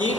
aqui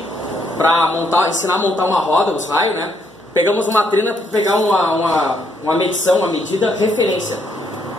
para montar, ensinar a montar uma roda, os raios, né? Pegamos uma trina para pegar uma, uma, uma medição, uma medida referência.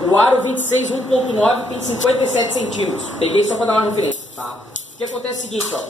O aro 26 1.9 tem 57 centímetros. Peguei só para dar uma referência, tá? O que acontece é o seguinte, ó.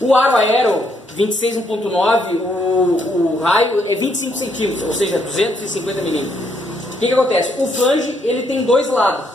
O aro aero 26 1.9, o, o raio é 25 centímetros, ou seja, 250 milímetros. O que, que acontece? O flange ele tem dois lados,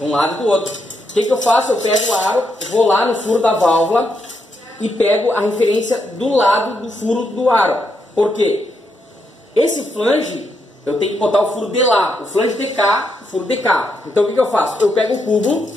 um lado e do outro. O que, que eu faço? Eu pego o aro, vou lá no furo da válvula e pego a referência do lado do furo do aro. Por quê? Esse flange, eu tenho que botar o furo de lá, o flange de cá, o furo de cá. Então o que, que eu faço? Eu pego o cubo,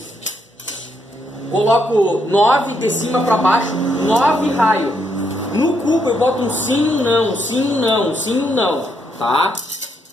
coloco 9 de cima para baixo, 9 raios. No cubo eu boto um sim, um não, sim, um não, sim, um não, tá?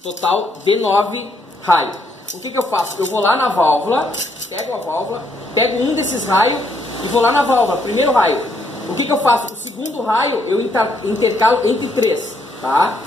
Total de 9 raios. O que, que eu faço? Eu vou lá na válvula, pego a válvula, pego um desses raios e vou lá na válvula, primeiro raio. O que, que eu faço? O segundo raio eu intercalo entre três, tá?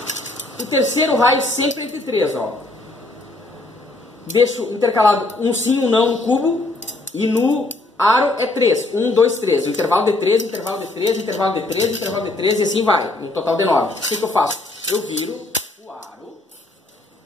O terceiro raio sempre entre três, ó. Deixo intercalado um sim, um não no cubo e no aro é 3. 1, 2, 3. O intervalo de 3, intervalo de 3, intervalo de 3, intervalo de 3 e assim vai. Um total de 9. O que, que eu faço? Eu viro o aro,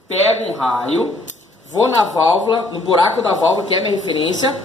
pego um raio, vou na válvula, no buraco da válvula, que é a minha referência.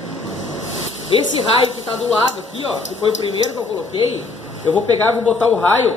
Esse raio está do lado aqui, ó, que foi o primeiro que eu coloquei, eu vou pegar e vou botar o raio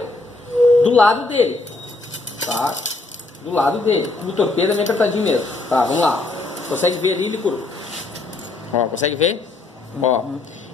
do lado dele. Tá? Do lado dele. O torpedo é bem apertadinho mesmo. Tá, vamos lá. Consegue ver ali, Licuro? Ó, consegue ver? Ó,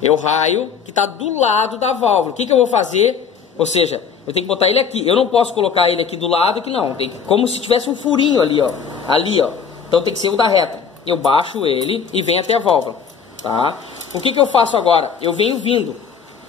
eu raio que está do lado da válvula. O que, que eu vou fazer? Ou seja, eu tenho que botar ele aqui. Eu não posso colocar ele aqui do lado que não. Tem que, como se tivesse um furinho ali, ó. Ali, ó. Então tem que ser o da reta. Eu baixo ele e venho até a válvula, tá? O que, que eu faço agora? Eu venho vindo.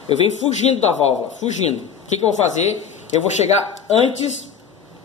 Eu venho fugindo da válvula, fugindo. O que, que eu vou fazer? Eu vou chegar antes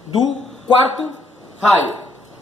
do quarto raio.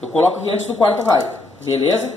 Eu coloco aqui antes do quarto raio. Beleza?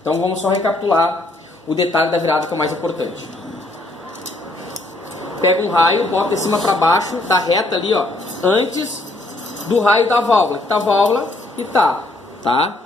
Então vamos só recapitular o detalhe da virada que é o mais importante. Pega um raio, bota de cima para baixo, da reta ali, ó, antes do raio da válvula. Aqui tá a válvula e tá, tá?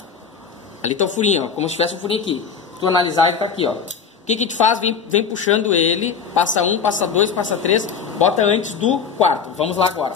Ali tá o furinho, ó, como se tivesse um furinho aqui. Tu analisar, ele tá aqui, ó. O que que te faz? Vem, vem puxando ele, passa um, passa dois, passa três, bota antes do quarto. Vamos lá agora.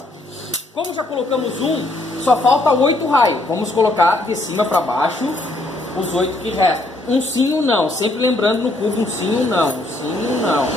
Como já colocamos um, só falta oito raios. Vamos colocar de cima para baixo os oito que restam. Um sim um não. Sempre lembrando no cubo um sim um não. Um sim um não.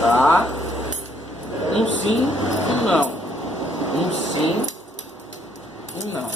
Tá? Um sim, um não. Um sim, um não.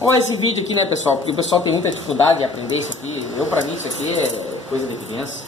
Olha esse vídeo aqui, né, pessoal? Porque o pessoal tem muita dificuldade em aprender isso aqui. Eu, pra mim, isso aqui é coisa de criança.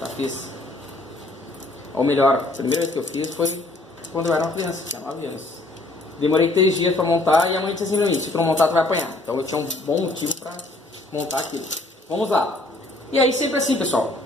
Já fiz. Ou melhor, a primeira vez que eu fiz foi quando eu era uma criança, tinha 9 anos. Demorei três dias para montar e a mãe disse assim pra mim, se tu não montar tu vai apanhar. Então eu tinha um bom motivo para montar aquilo. Vamos lá. E aí sempre assim, pessoal.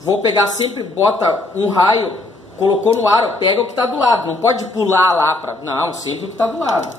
Vou pegar sempre, bota um raio, colocou no ar, pega o que está do lado. Não pode pular lá para... Não, sempre o que está do lado.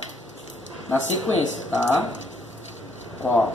Na sequência, tá? Ó.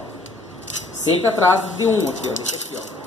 Sempre atrás de um aqui, ó. Esse aqui, ó.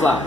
Lá.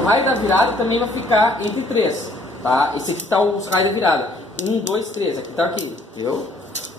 O raio da virada também vai ficar entre três, tá? Esse aqui tá os raios da virada. Um, dois, três. Aqui tá aqui, entendeu?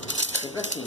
Sempre assim.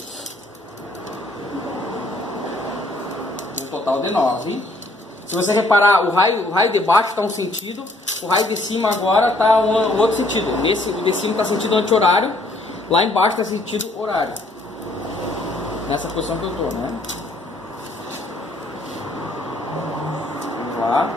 Um total de nove. Se você reparar, o raio, o raio de baixo está um sentido, o raio de cima agora está um, um, outro sentido. Esse, o de cima está sentido anti-horário, lá embaixo está sentido horário. Nessa posição que eu estou, né? Lá.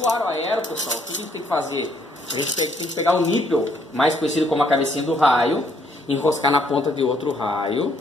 O aro aero, pessoal, o que a gente tem que fazer? A gente tem que pegar o nípel, mais conhecido como a cabecinha do raio, enroscar na ponta de outro raio,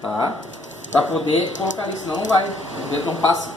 tá? Pra poder colocar ali, senão não vai, o dedo não passa.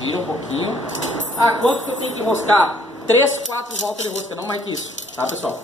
Gira um pouquinho. Ah, quanto que eu tenho que enroscar? 3, 4 voltas de rosca, não mais que isso, tá pessoal?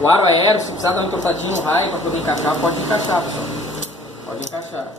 O aro aéreo, se precisar dar uma entortadinha no raio para poder encaixar, pode encaixar, pessoal. Pode encaixar.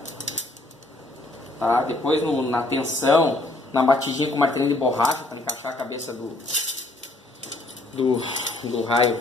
Tá? Depois no, na tensão, na batidinha com martelinho de borracha para encaixar a cabeça do, do, do raio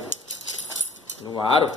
no aro,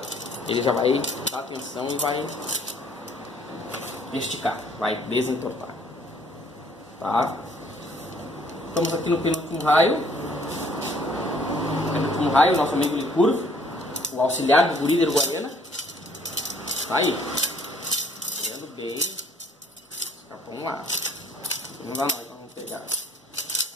ele já vai dar atenção e vai esticar, vai desentortar. Tá? Estamos aqui no penúltimo raio. Penúltimo raio, nosso amigo Licurvo, o auxiliar do guri de. Tá aí. Olhando bem. Vamos lá. Não dá nós, vamos pegar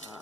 ah.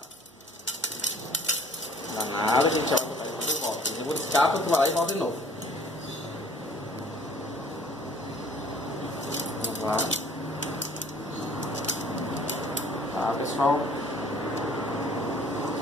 Não dá nada, a gente já vai botar de volta. Eu vou escapa, tu vai lá e volta de novo. Vamos lá. Tá, pessoal.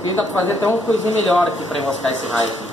Aqui dá pra fazer até uma coisinha melhor aqui pra enroscar esse raio aqui.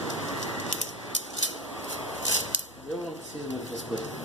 Eu não preciso muito dessas coisas.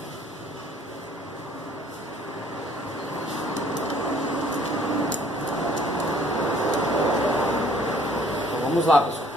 Vamos lá, pessoal.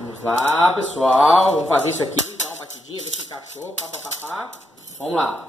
Vamos lá, pessoal. Vamos fazer isso aqui, dar uma batidinha, ver se encaixou. Pá, pá, pá. Vamos lá.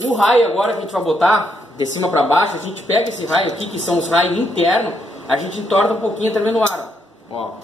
O raio agora que a gente vai botar de cima para baixo, a gente pega esse raio aqui, que são os raios internos, a gente entorta um pouquinho também no ar. Ó.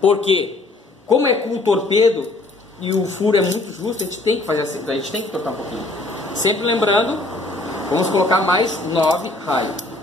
Por quê? Como é com o torpedo e o furo é muito justo, a gente tem que fazer assim, a gente tem que entortar um pouquinho. Sempre lembrando, vamos colocar mais nove raios.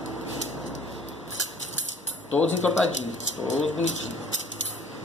Todos entortadinhos, todos bonitinhos.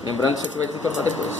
Lembrando que isso aqui vai entortar depois.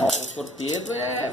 Ó, o torpedo é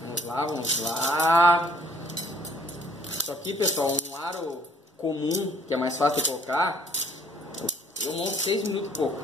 Vamos lá, vamos lá. Isso aqui, pessoal, um aro comum, que é mais fácil de colocar, eu monto 6 minutos e pouco.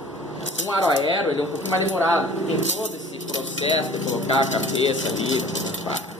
Um aro aéreo, ele é um pouquinho mais demorado, porque tem todo esse processo de colocar a cabeça ali. Pá.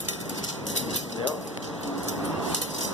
Entendeu?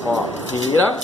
Ó, vira.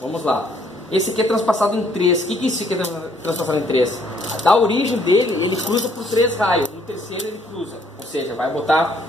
Vamos lá. Esse aqui é transpassado em 3. O que, que isso aqui é transpassado em 3? Da origem dele, ele cruza por três raios. No terceiro ele cruza. Ou seja, vai botar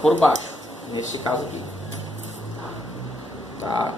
por baixo. Neste caso aqui. Tá?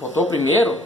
Botou o primeiro,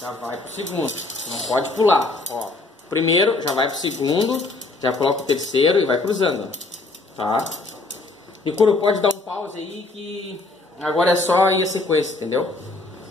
já vai pro segundo. Não pode pular. Ó, primeiro já vai pro segundo, já coloca o terceiro e vai cruzando. Tá? E quando pode dar um pause aí que agora é só ir a sequência, entendeu?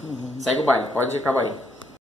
Uhum. Segue o baile, pode acabar aí.